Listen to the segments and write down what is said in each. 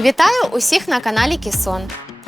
Вітаю усіх на каналі Кісон.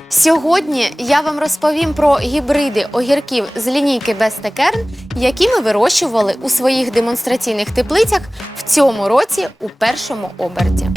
Сьогодні я вам розповім про гібриди огірків з лінійки Бестекерн, які ми вирощували у своїх демонстраційних теплицях в цьому році у першому оберті.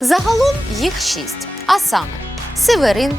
Загалом їх шість. А саме Северин,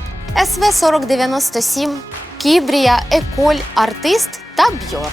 СВ 4097, Кібрія, Еколь, Артист та Бьор.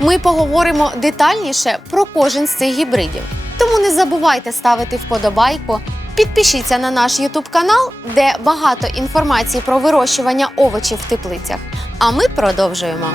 Ми поговоримо детальніше про кожен з цих гібридів. Тому не забувайте ставити вподобайку, підпишіться на наш YouTube канал, де багато інформації про вирощування овочів в теплицях. А ми продовжуємо.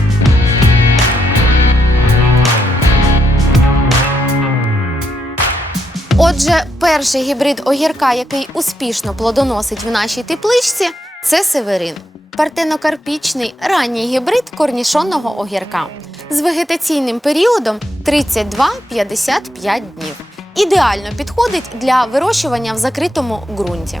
Отже, перший гібрид огірка, який успішно плодоносить в нашій тепличці, це северин. Партенокарпічний ранній гібрид корнішонного огірка з вегетаційним періодом 32-55 днів. Ідеально підходить для вирощування в закритому ґрунті.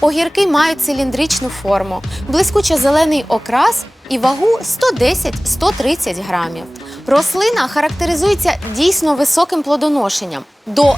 Огірки мають циліндричну форму, блискучо-зелений окрас і вагу 110-130 грамів. Рослина характеризується дійсно високим плодоношенням до 10-15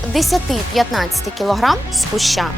кг з куща.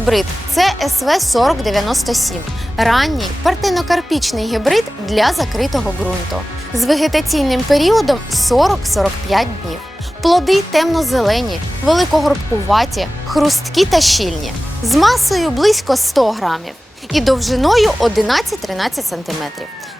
Гібрид це СВ 4097 ранній партенокарпічний гібрид для закритого ґрунту з вегетаційним періодом 40-45 днів. Плоди темно-зелені, великогорбкуваті, хрусткі та щільні, з масою близько 100 грамів і довжиною 11-13 см.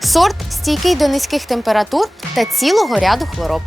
Сорт стійкий до низьких температур та цілого ряду хвороб.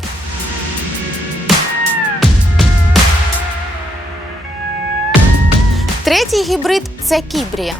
Третій гібрид це кібрія.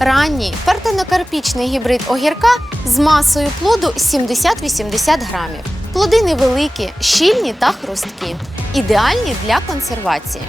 Ранній партенокарпічний гібрид огірка з масою плоду 70-80 грамів. Плоди невеликі, щільні та хрусткі, ідеальні для консервації.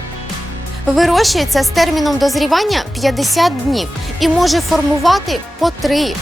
Вирощується з терміном дозрівання 50 днів і може формувати по 3-5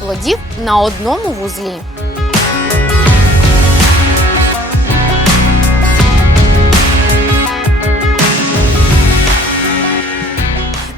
плодів на одному вузлі.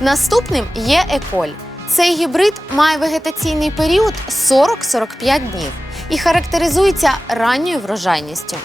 Наступним є еколь. Цей гібрид має вегетаційний період 40-45 днів і характеризується ранньою врожайністю.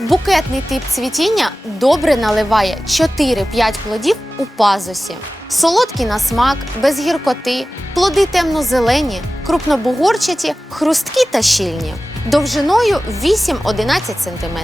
Букетний тип цвітіння добре наливає 4-5 плодів у пазусі. Солодкі на смак, без гіркоти, плоди темно-зелені, крупнобугорчаті, хрусткі та щільні, довжиною 8-11 см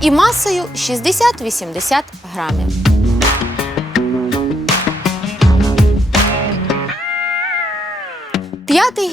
і масою 60-80 грамів.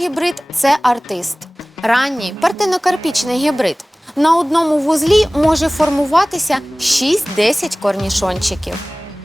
Гібрид це артист. Ранній партенокарпічний гібрид. На одному вузлі може формуватися 6-10 корнішончиків.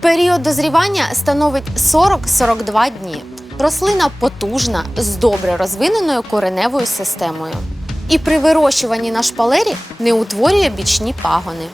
Період дозрівання становить 40-42 дні. Рослина потужна з добре розвиненою кореневою системою. І при вирощуванні на шпалері не утворює бічні пагони.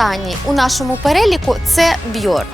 Останній у нашому переліку це бьор.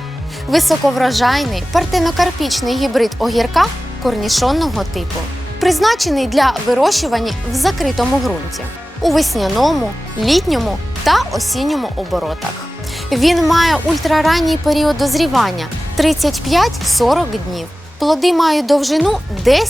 Високоврожайний партенокарпічний гібрид огірка корнішонного типу, призначений для вирощування в закритому ґрунті у весняному, літньому та осінньому оборотах. Він має ультраранній період дозрівання 35-40 днів. Плоди мають довжину 10-12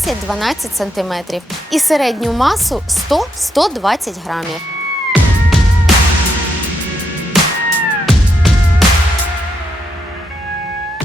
см і середню масу 100-120 грамів.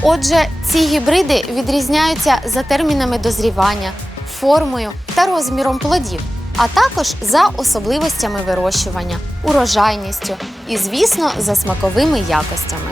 Отже, ці гібриди відрізняються за термінами дозрівання, формою та розміром плодів, а також за особливостями вирощування, урожайністю і, звісно, за смаковими якостями.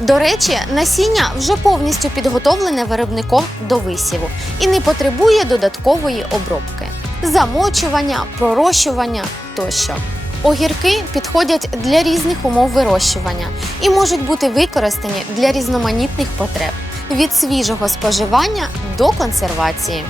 До речі, насіння вже повністю підготовлене виробником до висіву і не потребує додаткової обробки, замочування, пророщування тощо. Огірки підходять для різних умов вирощування і можуть бути використані для різноманітних потреб від свіжого споживання до консервації.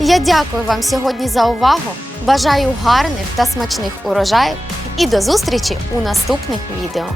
Я дякую вам сьогодні за увагу. Бажаю гарних та смачних урожаїв і до зустрічі у наступних відео.